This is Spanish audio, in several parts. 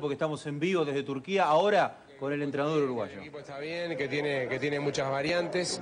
porque estamos en vivo desde Turquía, ahora con el entrenador uruguayo. El equipo está bien, que tiene, que tiene muchas variantes.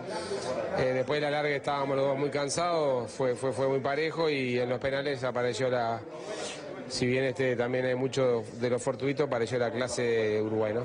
Eh, después de la larga estábamos los dos muy cansados, fue, fue, fue muy parejo y en los penales apareció la, si bien este también hay mucho de lo fortuito, apareció la clase Uruguay, ¿no?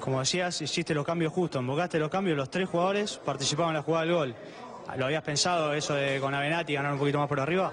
Como decías, hiciste los cambios justos, invocaste los cambios, los tres jugadores participaban en la jugada del gol. ¿Lo habías pensado eso de con Avenati ganar un poquito más por arriba?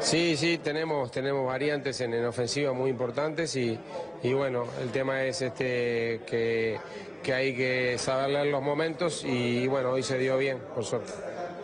Sí, sí, tenemos, tenemos variantes en, en ofensiva muy importantes y, y, bueno, el tema es este que, que, hay que saber leer los momentos y bueno, hoy se dio bien, por suerte.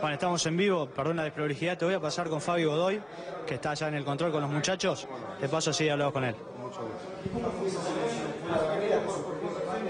Bueno, estamos en vivo, perdón la desprolijidad, te voy a pasar con Fabio Godoy, que está allá en el control con los muchachos. Te paso así y hablamos con él.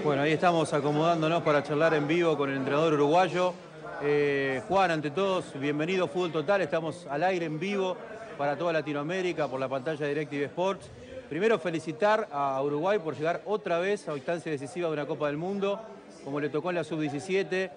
Bueno, ahí estamos acomodándonos para charlar en vivo con el entrenador uruguayo. Eh, Juan, ante todos, bienvenido a Fútbol Total. Estamos al aire en vivo para toda Latinoamérica por la pantalla de DirecTV Sports. Primero felicitar a Uruguay por llegar otra vez a instancia decisiva de una Copa del Mundo, como le tocó en la Sub-17.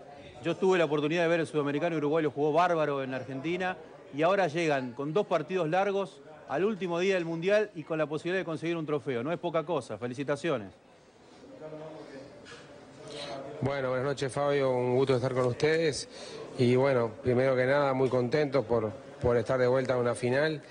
Yo tuve la oportunidad de ver el sudamericano y Uruguay lo jugó bárbaro en Argentina y ahora llegan con dos partidos largos al último día del Mundial y con la posibilidad de conseguir un trofeo. No es poca cosa, felicitaciones. Bueno, buenas noches Fabio, un gusto estar con ustedes y bueno, primero que nada muy contento por, por estar de vuelta a una final.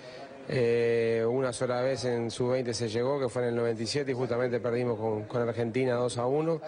Eh, una sola vez en su 20 se llegó, que fue en el 97 y justamente perdimos con, Argentina 2 a 1.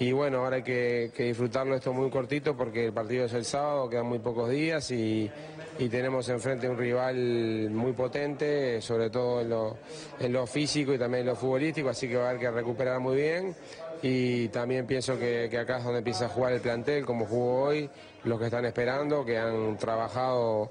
Y bueno, ahora hay que, disfrutarlo esto muy cortito porque el partido es el sábado, quedan muy pocos días y, y tenemos enfrente un rival muy potente, sobre todo en lo, en lo físico y también en lo futbolístico, así que va a haber que recuperar muy bien y también pienso que, acá es donde empieza a jugar el plantel, como jugó hoy, los que están esperando, que han trabajado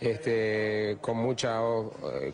este, con mucha,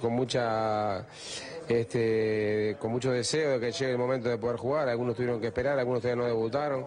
con mucha este, con mucho deseo de que llegue el momento de poder jugar, algunos tuvieron que esperar, algunos todavía no debutaron,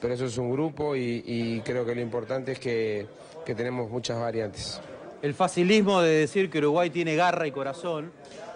pero eso es un grupo y, creo que lo importante es que tenemos muchas variantes. El facilismo de decir que Uruguay tiene garra y corazón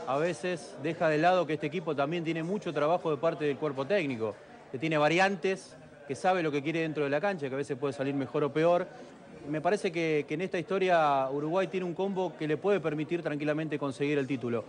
a veces deja de lado que este equipo también tiene mucho trabajo de parte del cuerpo técnico, que tiene variantes, que sabe lo que quiere dentro de la cancha, que a veces puede salir mejor o peor. Me parece que, en esta historia Uruguay tiene un combo que le puede permitir tranquilamente conseguir el título.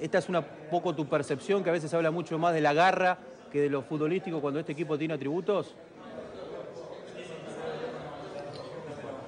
Esta es una poco tu percepción, que a veces habla mucho más de la garra que de lo futbolístico cuando este equipo tiene atributos.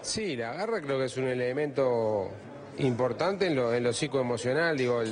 Sí, la garra creo que es un elemento importante en lo, psicoemocional, digo,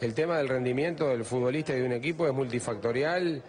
el tema del rendimiento del futbolista y de un equipo es multifactorial,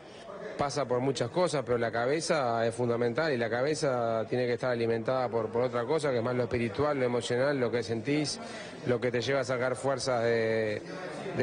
pasa por muchas cosas, pero la cabeza es fundamental y la cabeza tiene que estar alimentada por, por otra cosa, que es más lo espiritual, lo emocional, lo que sentís, lo que te lleva a sacar fuerzas de,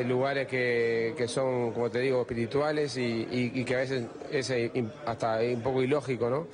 lugares que, que, son, como te digo, espirituales y, que a veces es hasta un poco ilógico, ¿no?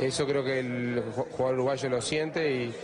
Eso creo que el jugador uruguayo lo siente y,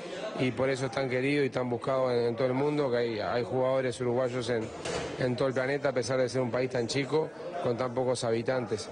y por eso es tan querido y tan buscado en, todo el mundo, que hay jugadores uruguayos en, en, todo el planeta, a pesar de ser un país tan chico, con tan pocos habitantes.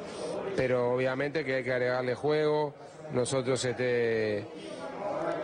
Pero obviamente que hay que agregarle juego, nosotros este,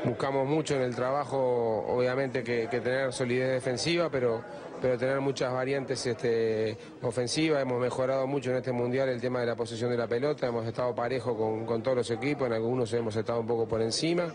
buscamos mucho en el trabajo, obviamente que, tener solidez defensiva, pero pero tener muchas variantes este, ofensivas. Hemos mejorado mucho en este mundial el tema de la posesión de la pelota, hemos estado parejo con, con todos los equipos, en algunos hemos estado un poco por encima.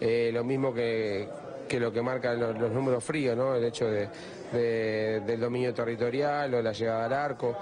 Eh, lo mismo que, que, lo que marcan los, números fríos, ¿no? el hecho de, de, del dominio territorial o la llegada al arco.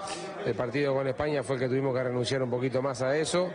El partido con España fue el que tuvimos que renunciar un poquito más a eso,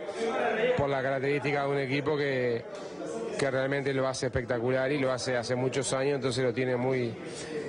por la característica de un equipo que que realmente lo hace espectacular y lo hace hace muchos años, entonces lo tiene muy,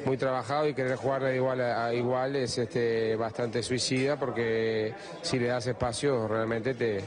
muy trabajado y querer jugar de igual a igual es este, bastante suicida porque si le das espacio realmente te,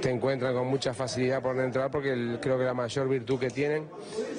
te encuentran con mucha facilidad por entrar porque creo que la mayor virtud que tienen,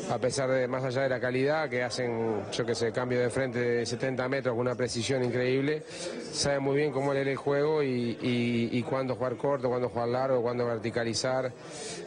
a pesar de más allá de la calidad, que hacen, yo que sé, cambio de frente de 70 metros con una precisión increíble, saben muy bien cómo leer el juego y, y, cuándo jugar corto, cuándo jugar largo, cuándo verticalizar.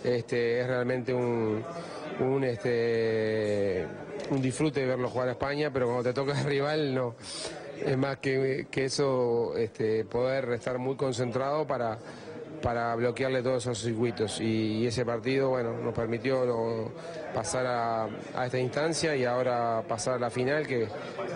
Este, es realmente un, un, este, un disfrute verlo jugar a España, pero cuando te toca el rival no. Es más que, que eso, este, poder estar muy concentrado para para bloquearle todos esos circuitos y, ese partido bueno nos permitió pasar a, esta instancia y ahora pasar a la final que,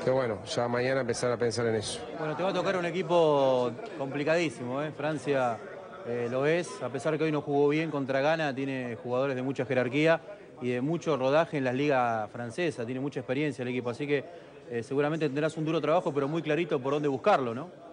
que, bueno ya mañana empezar a pensar en eso bueno te va a tocar un equipo complicadísimo ¿eh? Francia eh, lo es a pesar que hoy no jugó bien contra Ghana tiene jugadores de mucha jerarquía y de mucho rodaje en las ligas francesas tiene mucha experiencia el equipo así que eh, seguramente tendrás un duro trabajo pero muy clarito por dónde buscarlo ¿no?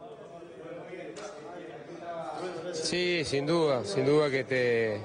Sí, sin duda, sin duda que te,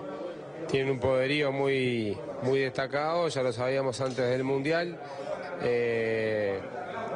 tienen un poderío muy, muy destacado, ya lo sabíamos antes del Mundial. Eh,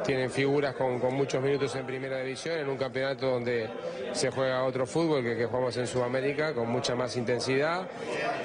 tienen figuras con, muchos minutos en primera división, en un campeonato donde se juega otro fútbol que, que jugamos en Sudamérica, con mucha más intensidad.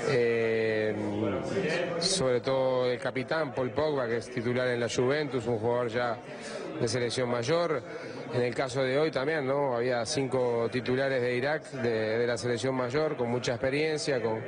Eh, sobre todo el capitán Paul Pogba, que es titular en la Juventus, un jugador ya de selección mayor. En el caso de hoy también, ¿no? Había cinco titulares de Irak, de, de la selección mayor, con mucha experiencia, con,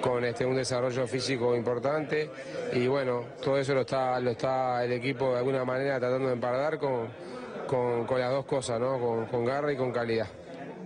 con este, un desarrollo físico importante. Y bueno, todo eso lo está, lo está el equipo de alguna manera tratando de empardar con, con, con las dos cosas, ¿no? Con, con garra y con calidad.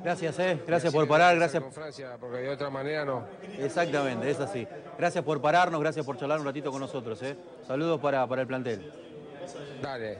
Gracias, eh. Gracias por parar, gracias. Con Francia, porque de otra manera no. Exactamente, es así. Gracias por pararnos, gracias por charlar un ratito con nosotros, eh. Saludos para, para el plantel. Dale.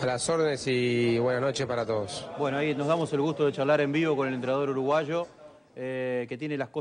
A las órdenes y buenas noches para todos. Bueno, ahí nos damos el gusto de charlar en vivo con el entrenador uruguayo, eh, que tiene las cosas.